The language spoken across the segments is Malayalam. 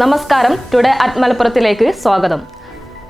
നമസ്കാരം. ടുഡേ അറ്റ് മലപ്പുറത്തിലേക്ക് സ്വാഗതം.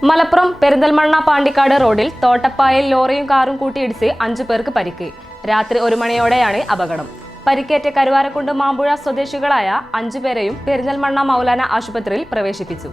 മലപ്പുറം പെരിന്തൽമണ്ണ പാണ്ടിക്കാട് റോഡിൽ തോട്ടപ്പായയിൽ ലോറിയും കാറും കൂട്ടിയിടിച്ച് അഞ്ചു പേർക്ക് പരിക്ക്. രാത്രി ഒരു മണിയോടെയാണ് അപകടം. പരിക്കേറ്റ കരുവാരക്കുണ്ട് മാമ്പുഴ സ്വദേശികളായ അഞ്ചുപേരെയും പെരിന്തൽമണ്ണ മൗലാന ആശുപത്രിയിൽ പ്രവേശിപ്പിച്ചു.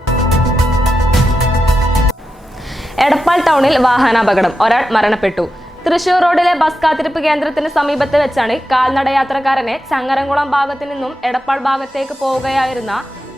എടപ്പാൾ ടൗണിൽ വാഹനാപകടം. ഒരാൾ മരണപ്പെട്ടു. തൃശൂർ റോഡിലെ ബസ് കാത്തിരിപ്പ് കേന്ദ്രത്തിന് സമീപത്ത് വെച്ചാണ് കാൽനട യാത്രക്കാരനെ ചങ്ങരംകുളം ഭാഗത്തു നിന്നും എടപ്പാൾ ഭാഗത്തേക്ക് പോവുകയായിരുന്ന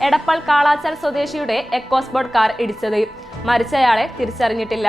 എടപ്പാൾ കാളാച്ചൽ സ്വദേശിയുടെ എക്കോസ്പോർട്ട് കാർ ഇടിച്ചത്. മരിച്ചയാളെ തിരിച്ചറിഞ്ഞിട്ടില്ല.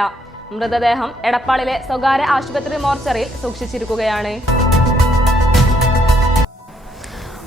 മൃതദേഹം എടപ്പാളിലെ സ്വകാര്യ ആശുപത്രി മോർച്ചറിയിൽ സൂക്ഷിച്ചിരിക്കുകയാണ്.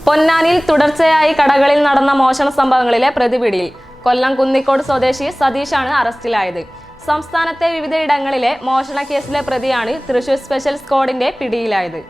പൊന്നാനിയിൽ തുടർച്ചയായി കടകളിൽ നടന്ന മോഷണ സംഭവങ്ങളിലെ പ്രതിപിടിയിൽ കൊല്ലം കുന്നിക്കോട് സ്വദേശി സതീഷാണ് അറസ്റ്റിലായത്. സംസ്ഥാനത്തെ വിവിധയിടങ്ങളിലെ മോഷണ കേസിലെ പ്രതിയാണ് തൃശൂർ സ്പെഷ്യൽ സ്ക്വാഡിന്റെ പിടിയിലായത്.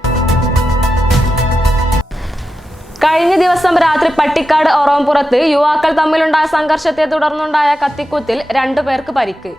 കഴിഞ്ഞ ദിവസം രാത്രി പട്ടിക്കാട് ഒറോംപുറത്ത് യുവാക്കൾ തമ്മിലുണ്ടായ സംഘർഷത്തെ തുടർന്നുണ്ടായ കത്തിക്കുത്തിൽ രണ്ടു പേർക്ക് പരിക്ക്.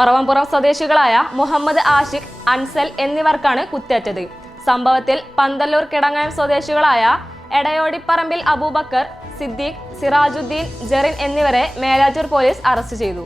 ഒറവംപുറം സ്വദേശികളായ മുഹമ്മദ് ആഷിഖ് അൻസൽ എന്നിവർക്കാണ് കുത്തേറ്റത് സംഭവത്തിൽ പന്തല്ലൂർ കിടങ്ങയം സ്വദേശികളായ എടയോടിപ്പറമ്പിൽ അബൂബക്കർ സിദ്ദീഖ് സിറാജുദ്ദീൻ ജെറിൻ എന്നിവരെ മേലാറ്റൂർ പോലീസ് അറസ്റ്റ് ചെയ്തു.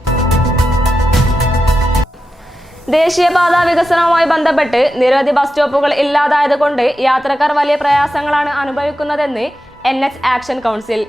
ദേശീയപാത വികസനവുമായി ബന്ധപ്പെട്ട് നിരവധി ബസ് സ്റ്റോപ്പുകൾ ഇല്ലാതായതുകൊണ്ട് യാത്രക്കാർ വലിയ പ്രയാസങ്ങളാണ് അനുഭവിക്കുന്നതെന്ന് എൻ എച്ച് ആക്ഷൻ കൗൺസിൽ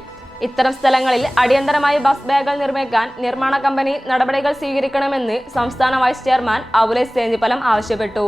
ഇത്തരം സ്ഥലങ്ങളിൽ അടിയന്തരമായി ബസ് ബാഗുകൾ നിർമ്മിക്കാൻ നിർമ്മാണ കമ്പനി നടപടികൾ സ്വീകരിക്കണമെന്ന് സംസ്ഥാന വൈസ് ചെയർമാൻ ഔലേസ് തേഞ്ഞിപ്പലം ആവശ്യപ്പെട്ടു.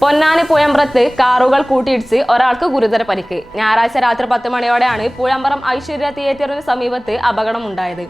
പൊന്നാനി പുഴമ്പ്രത്ത് കാറുകൾ കൂട്ടിയിടിച്ച് ഒരാൾക്ക് ഗുരുതര പരിക്ക്. ഞായറാഴ്ച രാത്രി പത്ത് മണിയോടെയാണ് പുഴമ്പ്രം ഐശ്വര്യ തിയേറ്ററിന് സമീപത്ത് അപകടമുണ്ടായത്.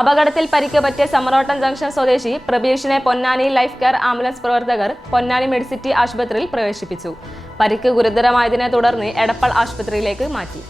അപകടത്തിൽ പരിക്ക് പറ്റിയ സമറോട്ടം ജംഗ്ഷൻ സ്വദേശി പ്രബീഷിനെ പൊന്നാനി ലൈഫ് കെയർ ആംബുലൻസ് പ്രവർത്തകർ പൊന്നാനി മെഡിസിറ്റി ആശുപത്രിയിൽ പ്രവേശിപ്പിച്ചു. പരിക്ക് ഗുരുതരമായതിനെ തുടർന്ന് എടപ്പാൾ ആശുപത്രിയിലേക്ക് മാറ്റി.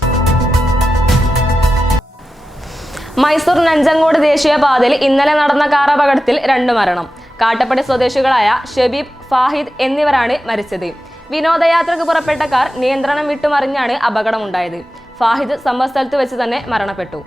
മൈസൂർ നഞ്ചങ്കോട് ദേശീയപാതയിൽ ഇന്നലെ നടന്ന കാർ അപകടത്തിൽ രണ്ട് മരണം. കാട്ടപ്പടി സ്വദേശികളായ ഷബീബ് ഫാഹിദ് എന്നിവരാണ് മരിച്ചത്. വിനോദയാത്രക്ക് പുറപ്പെട്ട കാർ നിയന്ത്രണം വിട്ടുമറിഞ്ഞാണ് അപകടമുണ്ടായത്. ഫാഹിദ് സംഭവസ്ഥലത്ത് വെച്ച് തന്നെ മരണപ്പെട്ടു.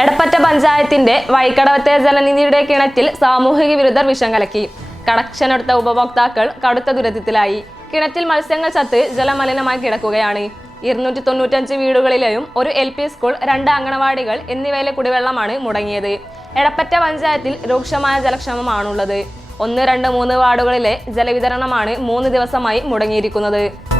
എടപ്പറ്റ പഞ്ചായത്തിന്റെ വൈക്കടവത്തെ ജലനിധിയുടെ കിണറ്റിൽ സാമൂഹിക വിരുദ്ധർ വിഷം കലക്കി കണക്ഷൻ എടുത്ത ഉപഭോക്താക്കൾ കടുത്ത ദുരിതത്തിലായി. കിണറ്റിൽ മത്സ്യങ്ങൾ ചത്ത് ജലമലിനമായി കിടക്കുകയാണ്. ഇരുന്നൂറ്റി തൊണ്ണൂറ്റഞ്ച് വീടുകളിലെയും ഒരു എൽ പി സ്കൂൾ രണ്ട് അംഗനവാടികൾ എന്നിവയിലെ കുടിവെള്ളമാണ് മുടങ്ങിയത്. എടപ്പറ്റ പഞ്ചായത്തിൽ രൂക്ഷമായ ജലക്ഷാമമാണുള്ളത്. ഒന്ന് രണ്ട് മൂന്ന് വാർഡുകളിലെ ജലവിതരണമാണ് മൂന്ന് ദിവസമായി മുടങ്ങിയിരിക്കുന്നത്.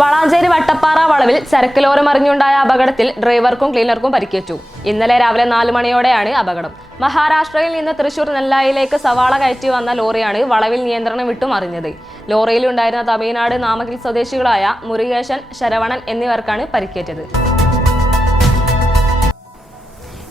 വളാഞ്ചേരി വട്ടപ്പാറ വളവിൽ ചരക്ക് ലോറി മറിഞ്ഞുണ്ടായ അപകടത്തിൽ ഡ്രൈവർക്കും ക്ലീനർക്കും പരിക്കേറ്റു. ഇന്നലെ രാവിലെ നാല് മണിയോടെയാണ് അപകടം. മഹാരാഷ്ട്രയിൽ നിന്ന് തൃശൂർ നെല്ലായിലേക്ക് സവാള കയറ്റി വന്ന ലോറിയാണ് വളവിൽ നിയന്ത്രണം വിട്ടു മറിഞ്ഞത് ലോറിയിലുണ്ടായിരുന്ന തമിഴ്നാട് നാമകിൽ സ്വദേശികളായ മുരുകേശൻ ശരവണൻ എന്നിവർക്കാണ് പരിക്കേറ്റത്.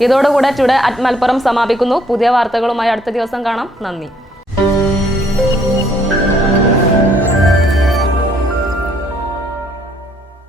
ഇതോടുകൂടെ ടുഡേ അറ്റ് മലപ്പുറം സമാപിക്കുന്നു. പുതിയ വാർത്തകളുമായി അടുത്ത ദിവസം കാണാം. നന്ദി.